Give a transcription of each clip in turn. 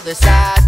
other side.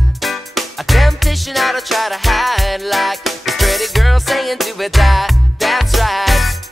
A temptation I don't try to hide. Like this pretty girl saying, do it, die. That's right.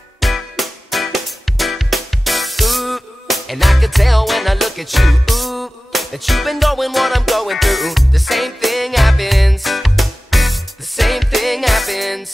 Ooh, and I can tell when I look at you. Ooh, that you've been going what I'm going through. The same thing happens. The same thing happens.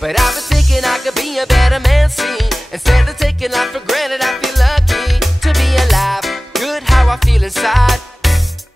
But I've been thinking I could be a better man, see. Instead of taking life for granted, I feel lucky to be alive. Good how I feel inside.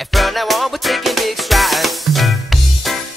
And from now on, we're taking big strides.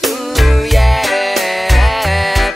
Ooh, yeah.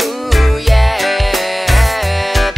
Ooh, yeah.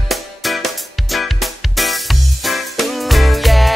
Ooh, yeah.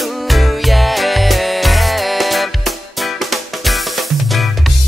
Ooh, yeah.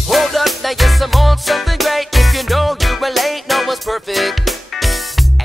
Hold up, now yes, I'm on something great. If you know you relate, no one's perfect.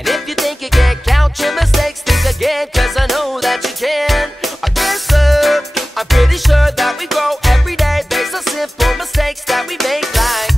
And if you think you can count your mistakes, think again, cause I know that you can. I guess so. I'm pretty sure that we grow every day based on simple mistakes that we make. Like,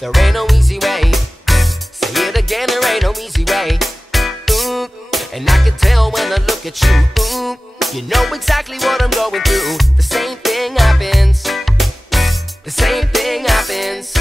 there ain't no easy way. Say it again, there ain't no easy way. Ooh, and I can tell when I look at you. Ooh, you know exactly what I'm going through. The same thing happens. The same thing happens.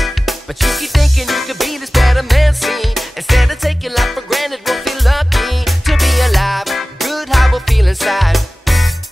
But you keep thinking you could be this better man, see, instead of taking life it will feel lucky to be alive. Good how we feel inside.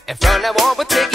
And from now on, we're take.